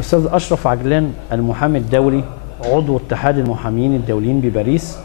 أستاذ أشرف عجلان المحامي الدولي عضو اتحاد المحامين الدوليين بباريس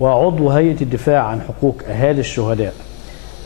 وعضو هيئة الدفاع عن حقوق أهالي الشهداء.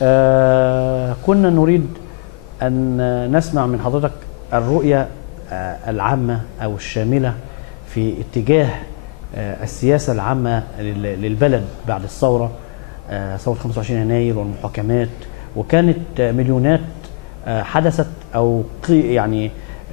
آه كنا نريد أن نسمع من حضرتك الرؤية آه العامة أو الشاملة في اتجاه آه السياسة العامة لل- للبلد بعد الثورة آه ثورة 25 يناير والمحاكمات. وكانت مليونات آه، حدثت قي- يعني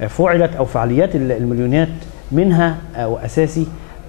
فعلت أو فعاليات ال- المليونات منها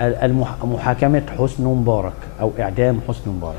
آه، المح- محاكمة حسني مبارك أو إعدام حسني مبارك.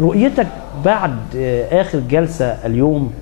رؤيتك بعد آه، آخر جلسة اليوم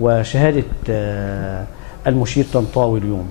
وشهادة آه، المشير طنطاوي اليوم.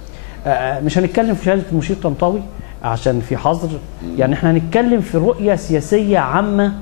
مش هنتكلم في شهادة المشير طنطاوي عشان في حظر يعني إحنا هنتكلم في رؤية سياسية عامة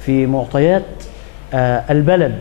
في معطيات البلد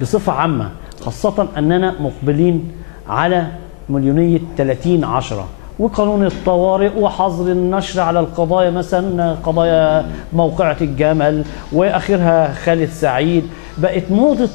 بصفة عامة خاصة أننا مقبلين على مليونية 30 عشرة. وقانون الطوارئ وحظر النشر على القضايا مثلا قضايا موقعة الجمل وآخرها خالد سعيد. بقت موضة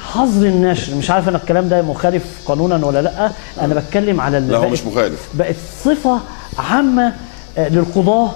حظر النشر. مش عارف أنا الكلام ده مخالف قانونا ولا لأ؟ أنا بتكلم على لا هو مش مخالف. بقت صفة عامة آه، للقضاة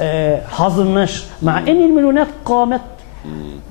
آه، حظر النشر. مع إن المليونات قامت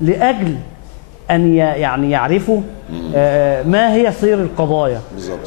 لأجل أن يعني يعرفوا آه، ما هي سير القضايا.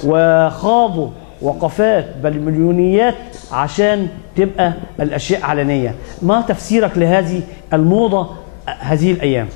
وخاضوا وقفات بل مليونيات عشان تبقى الأشياء علنية. ما تفسيرك لهذه الموضة آه، هذه الأيام؟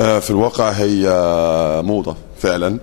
آه، في الواقع هي موضة فعلا.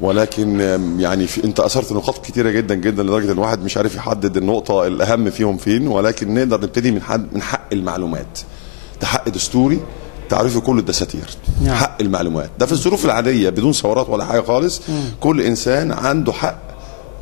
ولكن يعني في أنت أثرت نقاط كتيرة جدا جدا لدرجة إن الواحد مش عارف يحدد النقطة الأهم فيهم فين ولكن نقدر نبتدي من حد من حق المعلومات. ده حق دستوري تعرفه كل الدساتير نعم. حق المعلومات. ده في الظروف العادية بدون ثورات ولا حاجة خالص كل إنسان عنده حق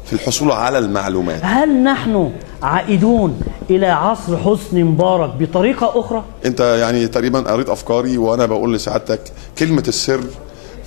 في الحصول على المعلومات. هل نحن عائدون إلى عصر حسني مبارك بطريقة أخرى؟ أنت يعني تقريبا قريت أفكاري وأنا بقول لسعادتك كلمة السر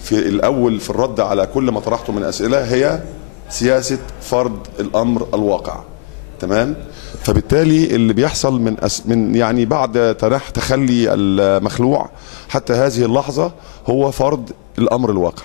في الأول في الرد على كل ما طرحته من أسئلة هي سياسة فرض الأمر الواقع. تمام؟ فبالتالي اللي بيحصل من أس من يعني بعد تنح تخلي المخلوع حتى هذه اللحظة هو فرض الأمر الواقع.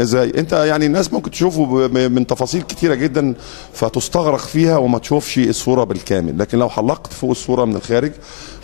إزاي أنت يعني الناس ممكن تشوفه من تفاصيل كتيرة جدا فتستغرق فيها وما تشوفش الصورة بالكامل. لكن لو حلقت فوق الصورة من الخارج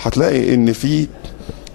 هتلاقي إن في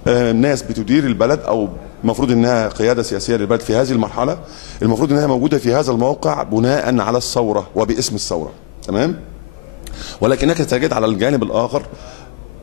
آه، ناس بتدير البلد أو المفروض إنها قيادة سياسية للبلد في هذه المرحلة المفروض إنها موجودة في هذا الموقع بناء على الثورة وباسم الثورة. تمام؟ ولكنك تجد على الجانب الآخر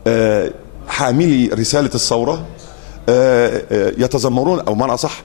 آه، حاملي رسالة الثورة آه، آه، يتذمرون أو معنى أصح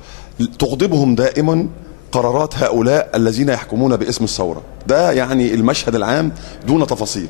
تغضبهم دائما قرارات هؤلاء الذين يحكمون باسم الثورة. ده يعني المشهد العام دون تفاصيل.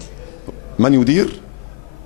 من يدير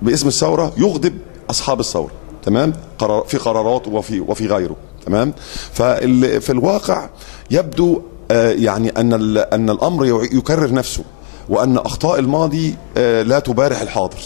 باسم الثورة؟ يغضب أصحاب الثورة. تمام؟ في قرارات وفي وفي غيره. تمام؟ ففي الواقع يبدو يعني أن أن الأمر يكرر نفسه. وأن أخطاء الماضي آه، لا تبارح الحاضر.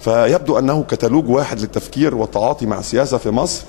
فيبدو أنه كتالوج واحد للتفكير والتعاطي مع السياسة في مصر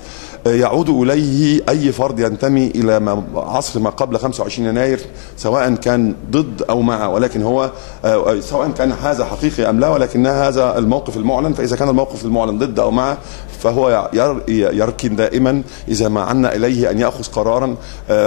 آه، يعود إليه أي فرد ينتمي ما- عصر ما قبل 25 يناير سواء كان ضد أو مع ولكن هو آه، سواء كان هذا حقيقي أم لا ولكن هذا الموقف المعلن. فإذا كان الموقف المعلن ضد أو مع فهو ير- يركن دائما إذا ما عنا إليه أن يأخذ قرارا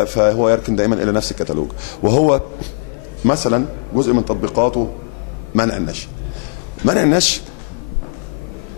فهو يركن دائما إلى نفس الكتالوج. وهو مثلا جزء من تطبيقاته منع النشر. منع النشر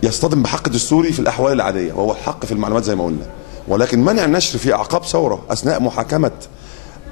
يصطدم بحق دستوري في الأحوال العادية وهو الحق في المعلومات زي ما قلنا. ولكن منع النشر في أعقاب ثورة أثناء محاكمة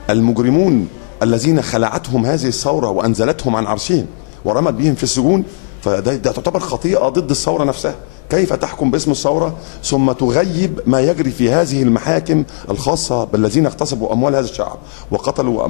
المجرمون الذين خلعتهم هذه الثورة وأنزلتهم عن عرشهم ورمت بهم في السجون فده ده تعتبر خطيئة ضد الثورة نفسها. كيف تحكم باسم الثورة؟ ثم تغيب ما يجري في هذه المحاكم الخاصة بالذين اغتصبوا أموال هذا الشعب وقتلوا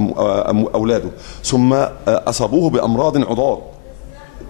أولاده. ثم أصابوه بأمراض عضال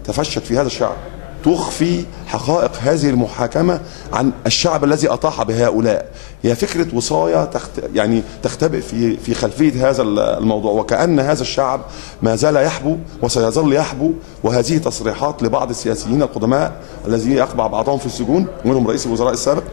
تفشت في هذا الشعب. تخفي حقائق هذه المحاكمة عن الشعب الذي أطاح بهؤلاء. هي فكرة وصاية تخت يعني تختبئ في في خلفية هذا الموضوع وكأن هذا الشعب ما زال يحبو وسيظل يحبو وهذه تصريحات لبعض السياسيين القدماء الذين يقبع بعضهم في السجون منهم رئيس الوزراء السابق.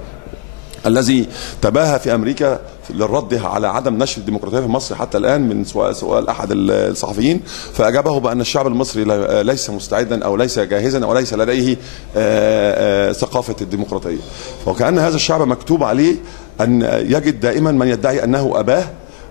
الذي تباهى في أمريكا للرد على عدم نشر الديمقراطية في مصر حتى الآن من سؤال, أحد الصحفيين. فأجابه بأن الشعب المصري ليس مستعدا أو ليس جاهزا أو ليس لديه آه، آه، ثقافة الديمقراطية. وكأن هذا الشعب مكتوب عليه أن يجد دائما من يدعي أنه أباه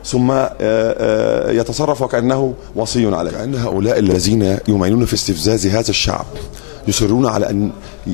ثم آه، يتصرف وكأنه وصي عليه. كأن هؤلاء الذين يمعنون في استفزاز هذا الشعب يصرون على ان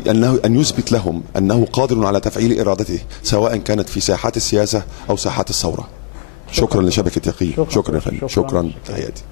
انه أن يثبت لهم أنه قادر على تفعيل إرادته سواء كانت في ساحات السياسة أو ساحات الثورة. شكرا لشبكة يقين. شكراً. شكرا يا فندم. شكراً. شكرا. تحياتي.